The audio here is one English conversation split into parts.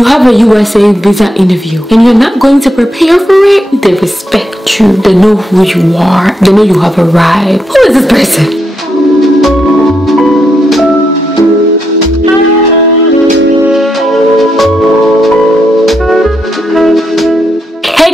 you have a USA visa interview and you're not going to prepare for it, they respect you. They know who you are. They know you have arrived. Who is this person?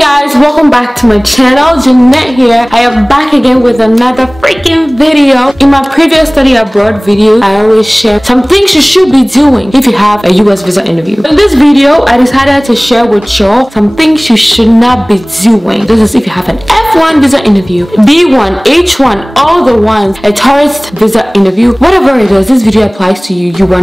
Guys welcome back to my channel. Jeanette here. I am back again with another freaking video. In my previous study abroad video I always share some things you should be doing if you have a US visa interview. In this video I decided to share with y'all some things you should not be doing. This is if you have an F1 visa interview B1 H1 all the ones a tourist visa interview whatever it is this video applies to you. You are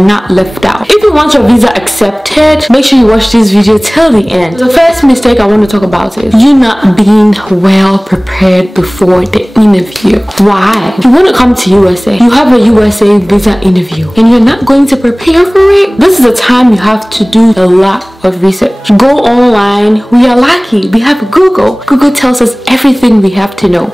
not left out. If you want your visa accepted make sure you watch this video till the end. The first mistake I want to talk about you not being well prepared before the interview. Why? You want to come to USA. You have a USA visa interview and you're not going to prepare for it. This is a time you have to do a lot of research. Go online. We are lucky. We have Google. Google tells us everything we have to know.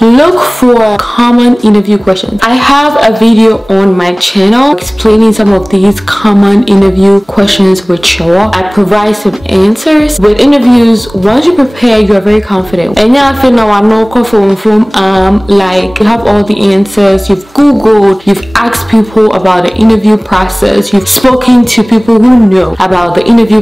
Look for common interview questions. I have a video on my channel explaining some of these common interview questions which show up. I provide some answers. With interviews, once you prepare, you are very confident. And yeah, I feel now I'm not from from um like you have all the answers. You've Googled, you've asked people about the interview process, you've spoken to people who know about the interview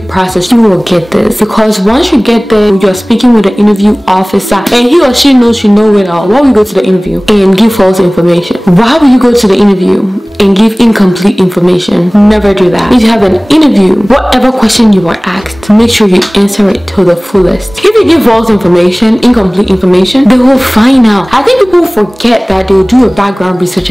process. You will get this. Because once you get there you're speaking with the interview officer and he or she knows you know it all. Why will you go to the interview and give false information? Why would you go to the interview and give incomplete information? Never do that. If you have an interview whatever question you are asked make sure you answer it to the fullest. If you give false information incomplete information they will find out. I think people forget that they'll do a background research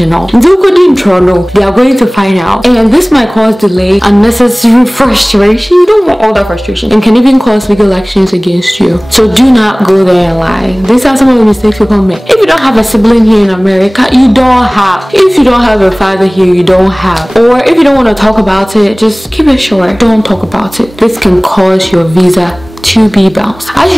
and all. Toronto they are going to find out. And this might cause delay unnecessary frustration. You don't want all that frustration. And can even cause legal actions against you. So do not go there and lie. These are some of the mistakes people make. If you don't have a sibling here in america you don't have. If you don't have a father here you don't have. Or if you don't want to talk about it just keep it short. Don't talk about it. This can cause your visa to be bounced. As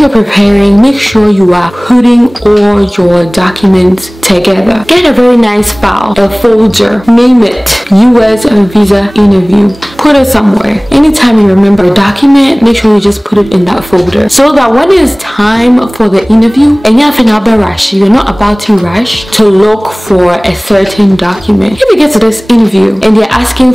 you're preparing, make sure you are putting all your documents together. Get a very nice file, a folder, name it US visa interview. Put it somewhere. Anytime you remember a document, make sure you just put it in that folder so that when it's time for the interview and you're not rush, you're not about to rush to look for a certain document. If you get to this interview and they're asking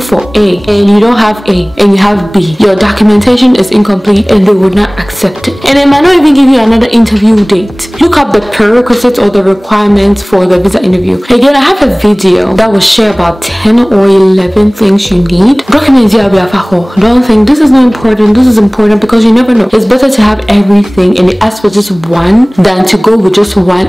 for A and you don't have A and you have B, your documentation is incomplete and they would not accept it. And they might not even give you another interview date. Look up the prerequisites or the requirements for the visa interview. Again, I have a video that will share about 10 or 11 things you need. Don't think this is not important, this is important because you never know. It's better to have everything and they ask for just one than to go with just one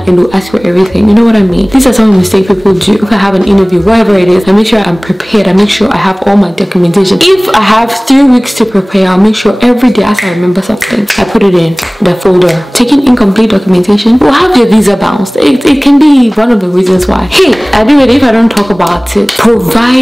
and they ask for everything. You know what I mean? These are some mistakes people do. If I have an interview, whatever it is, I make sure I'm prepared. I make sure I have all my documentation. If I have three weeks to prepare, I'll make sure every day as I remember something, I put it in the folder. Taking incomplete documentation will have your visa bounced. It, it can be one of the reasons why. Hey, I do it if I don't talk about it.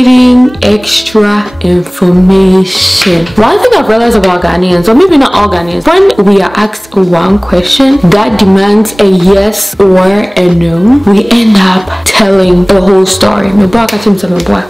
Extra information. One thing I've realized about Ghanaians, or maybe not all Ghanaians, when we are asked one question that demands a yes or a no, we end up telling the whole story.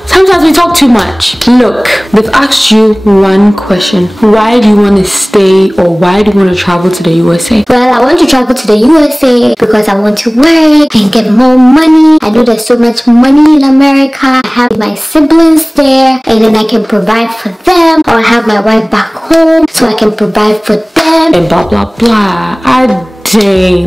Sometimes we talk too much. Look, they've asked you one question. Why do you want to stay or why do you want to travel to the USA? Well, I want to travel to the USA because I want to work and get more money. I know there's so much money in America. I have my siblings there and then I can provide for them or have my wife back home so I can provide for them and blah blah blah. I dang.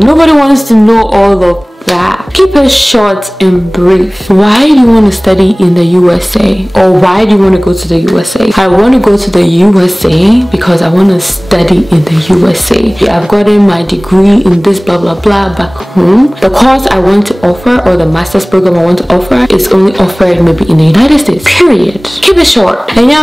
Nobody wants to know all of that. Keep it short and brief. Why do you want to study in the USA? Or why do you want to go to the USA? I want to go to the USA because I want to study in the USA. I've gotten my degree in this blah blah blah back home. The course I want to offer or the master's program I want to offer is only offered maybe in the United States. Period. Keep it short. And yeah,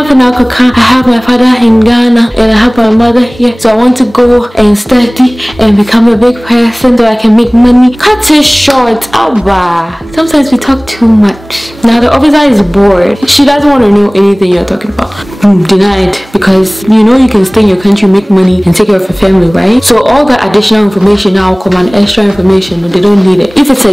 I have my father in Ghana and I have my mother here. So I want to go and study and become a big person so I can make money. Cut it. Abba. Sometimes we talk too much. Now the officer is bored. She doesn't want to know anything you're talking about. Denied because you know you can stay in your country, make money, and take care of your family, right? So all the additional information now come on extra information, they don't need it. If it's a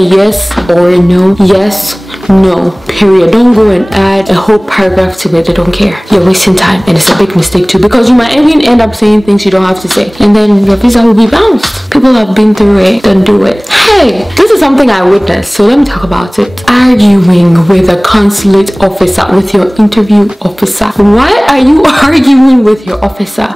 yes or a no, yes No, period. Don't go and add a whole paragraph to it. They don't care. You're wasting time and it's a big mistake too because you might even end up saying things you don't have to say and then your visa will be bounced. People have been through it. Don't do it. Hey, this is something I witnessed, so let me talk about it. Arguing with a consulate officer, with your interview officer. Why are you arguing with your officer?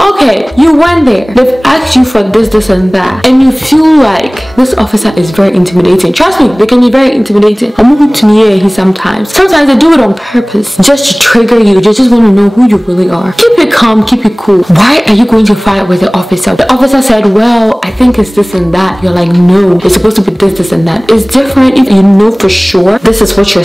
Okay, you went there. They've asked you for this, this, and that, and you feel like this officer is very intimidating. Trust me, they can be very intimidating. I'm to he sometimes. Sometimes they do it on purpose, just to trigger you. They just want to know who you really are. Keep it calm, keep it cool. Why are you going to fight with the officer? The officer said, well, I think it's this and that. You're like, no, it's supposed to be this, this, and that. It's different if you know for sure this is what you're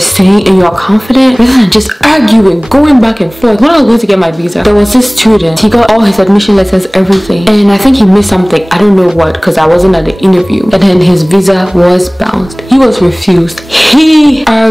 saying and you're confident rather than just arguing, going back and forth. When I was going to get my visa, there was this student. He got all his admission letters, everything, and I think he missed something. I don't know what because I wasn't at the interview. And then his visa was bounced. He was refused. He argued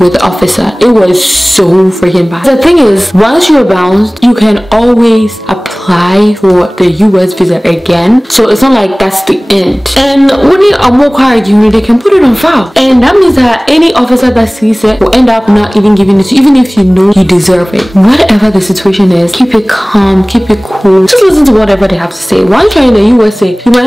with the officer. It was so freaking bad. The thing is, once you're bounced, you can always apply for the US visa again. So it's not like that's the end. And when you are more quiet arguing, they can put it on file. And that means that any officer that sees it will end up not even giving it to you, even if you know you deserve it. Whatever the situation is, keep it calm, keep it cool. Just listen to whatever they have to say. Once you're in the USA, you might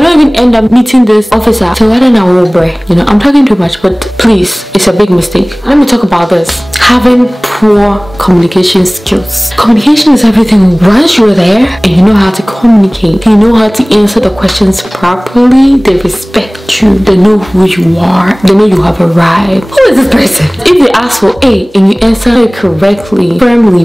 not even end up meeting this officer. So I don't know, oh You know, I'm talking too much, but please, it's a big mistake. Let me talk about this. Having poor communication skills. Communication is everything. Once you're there and you know how to communicate, you know how to answer the questions properly, they respect you, they know who you are, they know you have arrived. Who is this person? If they ask for A and you answer it correctly, firmly,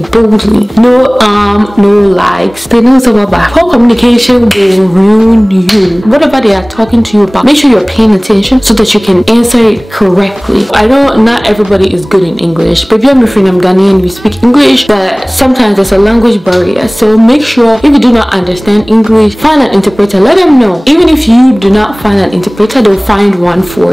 boldly, no um, no likes, they know it's about bad. Poor communication will ruin you. Whatever they are talking to you about, make sure you're paying attention so that you can answer it correctly. I don't not everybody is good in English, but if you're my friend, I'm Ghanaian, we speak English, but sometimes there's a language barrier. So make sure if you do not understand English, find an interpreter. Let them know. Even if you do not find an interpreter, they'll find one for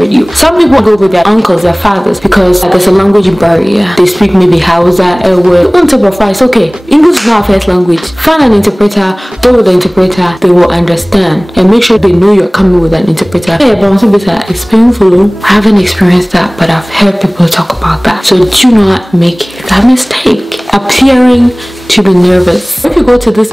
you. Some people go with their uncles, their fathers, because there's a language barrier. They speak maybe Hausa, top of It's okay. English is not our first language. Find an interpreter, go with the interpreter, they will understand. And make sure they know you're coming with an interpreter. Hey, but also it's painful. I haven't experienced that, but I've heard people talk about that. So do not make that mistake. Appearing to be nervous. If you go to this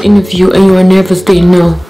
interview and you are nervous, they know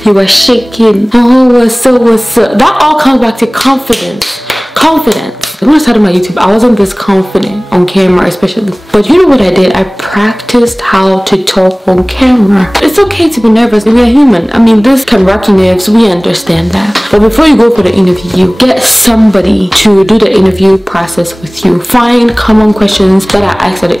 you were shaking. Oh, what's up, what's up? That all comes back to confidence. Confidence. When I started my YouTube, I wasn't this confident on camera, especially. But you know what I did? I practiced how to talk on camera. It's okay to be nervous. We are human. I mean, this can rock your nerves. We understand that. But before you go for the interview, you get somebody to do the interview process with you. Find common questions that are asked at the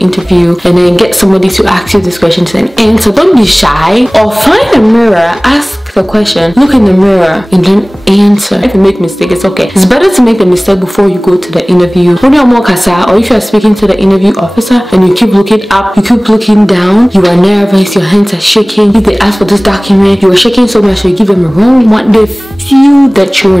interview and then get somebody to ask you these questions and answer. Don't be shy or find a mirror. Ask the question, look in the mirror and then answer. If you make mistake, it's okay. It's better to make a mistake before you go to the interview. When you're more kasa or if you're speaking to the interview officer and you keep looking up, you keep looking down, you are nervous, your hands are shaking. If they ask for this document, you are shaking so much you give them a wrong one. They feel that you're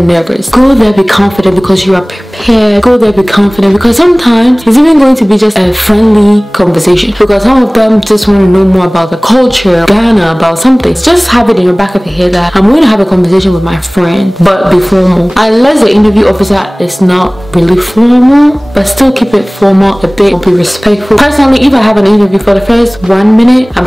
nervous. Go there, be confident because you are prepared. Go there, be confident because sometimes it's even going to be just a friendly conversation because some of them just want to know more about the culture, Ghana, about something. Just have it in your back of your head that I'm going to have a conversation with my friend, but be formal. Unless the interview officer is not really formal, but still keep it formal a bit, be respectful. Personally, if I have an interview for the first one minute, I'm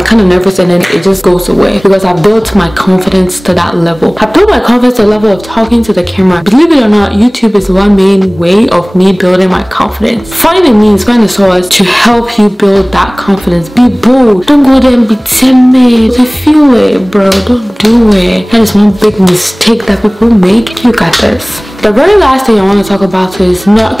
kind of nervous and then it just goes away because I've built my confidence to that level. I built my confidence to the level of talking to the camera. Believe it or not, YouTube is one main way of me building my confidence. Find means, find a source to help you build that confidence. Be bold. Don't go there and be timid. They feel it, bro. Don't do it. That is one big mistake that people make. You got this. The very last thing I want to talk about is not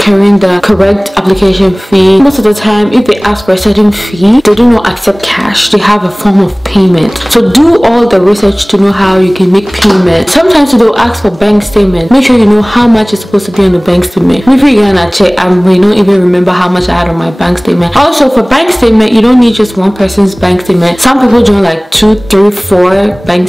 carrying the correct application fee. Most of the time, if they ask for a certain fee, they do not accept cash. They have a form of payment. So do all the research to know how you can make payment. Sometimes they'll ask for bank statement. Make sure you know how much is supposed to be on the bank statement. If you're gonna check, I may not even remember how much I had on my bank statement. Also, for bank statement, you don't need just one person's bank statement. Some people join like two, three, four bank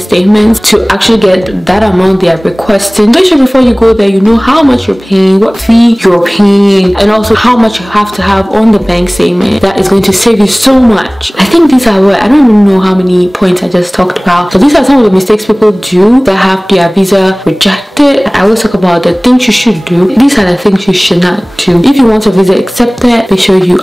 statements to actually get that amount they are requesting. Make sure before you go there, you know know how much you're paying, what fee you're paying, and also how much you have to have on the bank statement. That is going to save you so much. I think these are what I don't even know how many points I just talked about. So these are some of the mistakes people do that have their visa rejected. I always talk about the things you should do. These are the things you should not do. If you want your visa accepted, make sure you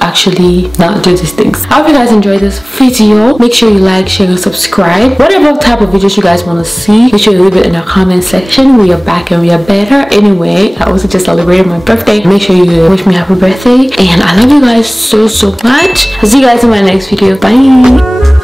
actually not do these things. I hope you guys enjoyed this video. Make sure you like, share, and subscribe. Whatever type of videos you guys want to see, make sure you leave it in the comment section. We are back and we are better. Anyway, I also just celebrated my birthday. Make sure you wish me happy birthday. And I love you guys so, so much. I'll see you guys in my next video. Bye.